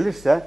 gelirse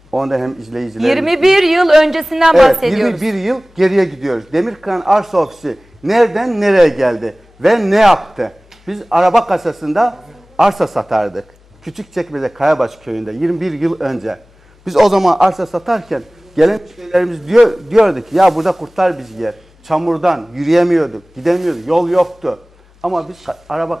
onda hem izleyicilerimiz 21 yıl öncesinden Evet, bahsediyoruz. 21 yıl geriye gidiyoruz. Demirkan Arsa Ofisi nereden nereye geldi ve ne yaptı? Biz araba kasasında arsa satardık. Küçükçekmece Kayabaş köyünde 21 yıl önce. Biz o zaman arsa satarken gelen müşterilerimiz diyor, diyorduk ya burada kurtar bizi yer. Çamurdan yürüyemiyorduk, gidemiyorduk, yol yoktu. Ama biz ka- araba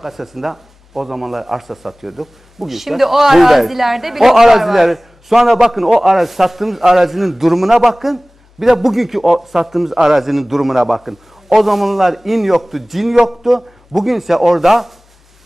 kasasında o zamanlar arsa satıyorduk. Bugün Şimdi o arazilerde o bloklar araziler, var. Sonra bakın o arazi, sattığımız arazinin durumuna bakın. Bir de bugünkü o sattığımız arazinin durumuna bakın. O zamanlar in yoktu, cin yoktu. Bugünse orada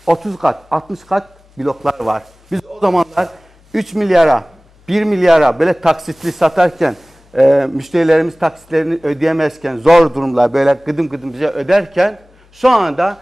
30 kat, 60 kat bloklar var. Biz o zamanlar 3 milyara, 1 milyara böyle taksitli satarken e, müşterilerimiz taksitlerini ödeyemezken zor durumlar böyle gıdım gıdım bize öderken şu anda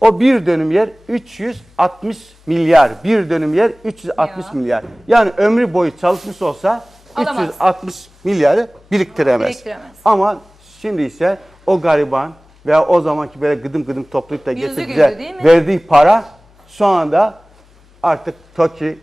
o bir dönüm yer 360 milyar. Bir dönüm yer 360 Ya. milyar. Yani ömrü boyu çalışmış olsa Alamaz. 360 milyarı biriktiremez. Biriktiremez. Ama şimdi ise o gariban veya o zamanki böyle gıdım gıdım toplayıp da mi? verdiği para şu anda artık TOKİ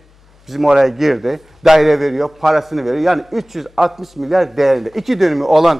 bizim oraya girdi. Daire veriyor, parasını veriyor. Yani 360 milyar değerinde. İki dönümü olan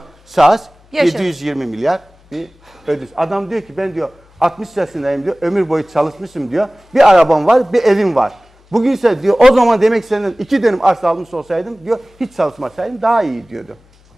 Yaşar. 720 milyar bir ödüş. Adam diyor ki ben diyor 60 yaşındayım diyor. Ömür boyu çalışmışım diyor. Bir arabam var, bir evim var. Bugünse diyor o zaman demek senin iki dönüm arsa almış olsaydım diyor hiç çalışmasaydım daha iyi diyordu.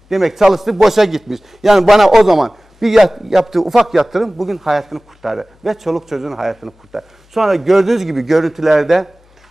Demek çalıştı boşa gitmiş. Yani bana o zaman bir yat- yaptığı ufak yatırım bugün hayatını kurtardı. Ve çoluk çocuğun hayatını kurtardı. Sonra gördüğünüz gibi görüntülerde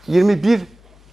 21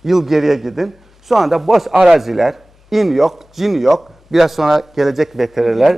yıl geriye gidin. Şu anda boş araziler, in yok, cin yok. Biraz sonra gelecek veterinerler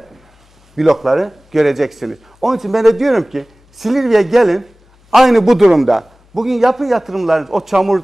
blokları göreceksiniz. Onun için ben de diyorum ki Silivri'ye gelin aynı bu durumda. Bugün yapın yatırımlarınız o çamurlu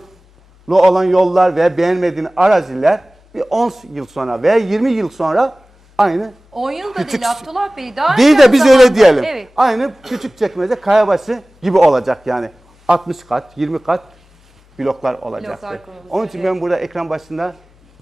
olan yollar ve beğenmediğin araziler bir 10 yıl sonra veya 20 yıl sonra aynı 10 yıl da Küçük- değil Abdullah Bey. Daha değil de biz zamanda- öyle diyelim. Evet. Aynı küçük çekmece kayabaşı gibi olacak yani. 60 kat, 20 kat bloklar olacaktır. Bloklar Onun için evet. ben burada ekran başında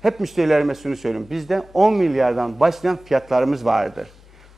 hep müşterilerime şunu söylüyorum. Bizde 10 milyardan başlayan fiyatlarımız vardır.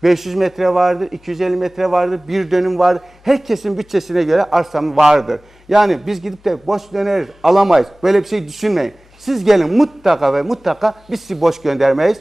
500 metre vardır, 250 metre vardır, bir dönüm vardır. Herkesin bütçesine göre arsam vardır. Yani biz gidip de boş döneriz, alamayız. Böyle bir şey düşünmeyin. Siz gelin mutlaka ve mutlaka biz sizi boş göndermeyiz.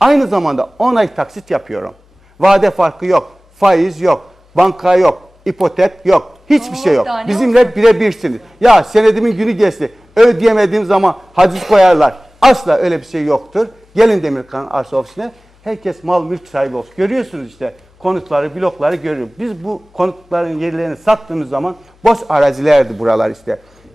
Aynı zamanda 10 ay taksit yapıyorum. Vade farkı yok, faiz yok, banka yok, ipotek yok. Hiçbir şey yok. Bizimle birebirsiniz. Ya senedimin günü geçti. Ödeyemediğim zaman haciz koyarlar. Asla öyle bir şey yoktur. Gelin Demirkan Arsa Ofisi'ne. Herkes mal mülk sahibi olsun. Görüyorsunuz işte konutları, blokları görüyoruz. Biz bu konutların yerlerini sattığımız zaman boş arazilerdi buralar işte.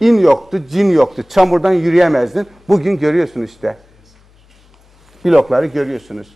İn yoktu, cin yoktu. Çamurdan yürüyemezdin. Bugün görüyorsunuz işte. Blokları görüyorsunuz.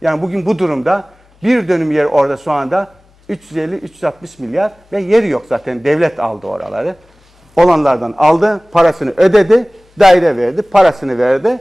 Yani bugün bu durumda bir dönüm yer orada şu anda 350-360 milyar ve yeri yok zaten. Devlet aldı oraları. Olanlardan aldı, parasını ödedi, daire verdi, parasını verdi.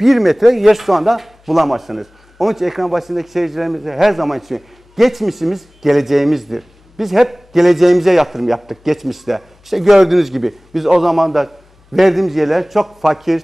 Bir metre yer şu anda bulamazsınız. Onun için ekran başındaki seyircilerimize her zaman için geçmişimiz geleceğimizdir. Biz hep geleceğimize yatırım yaptık geçmişte. İşte gördüğünüz gibi biz o zaman da verdiğimiz yerler çok fakir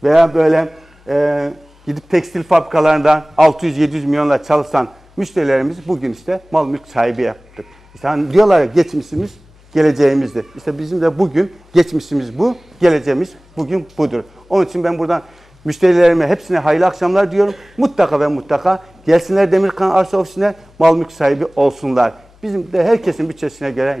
veya böyle e, gidip tekstil fabrikalarından 600-700 milyonla çalışan müşterilerimiz bugün işte mal mülk sahibi yaptık. İşte hani diyorlar ya geçmişimiz geleceğimizdir. İşte bizim de bugün geçmişimiz bu, geleceğimiz bugün budur. Onun için ben buradan müşterilerime hepsine hayırlı akşamlar diyorum. Mutlaka ve mutlaka gelsinler Demirkan Arsa Ofisi'ne mal mülk sahibi olsunlar. Bizim de herkesin bütçesine göre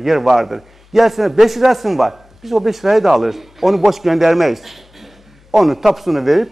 yer vardır. Gelsinler 5 lirasın var. Biz o 5 lirayı da alırız. Onu boş göndermeyiz. Onun tapusunu verip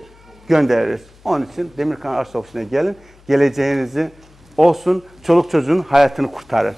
göndeririz. Onun için Demirkan Arsa Ofisi'ne gelin. Geleceğinizi olsun, çoluk çocuğun hayatını kurtarır.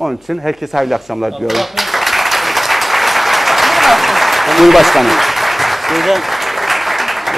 Onun için herkese hayırlı akşamlar diliyorum. Buyur başkanım. Şeyden,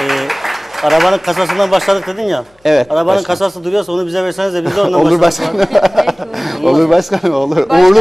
e, arabanın kasasından başladık dedin ya. Evet, Arabanın başkanım. kasası duruyorsa onu bize verseniz de biz de ondan Olur başlayalım. başkanım. olur başkanım, olur. Uğurlu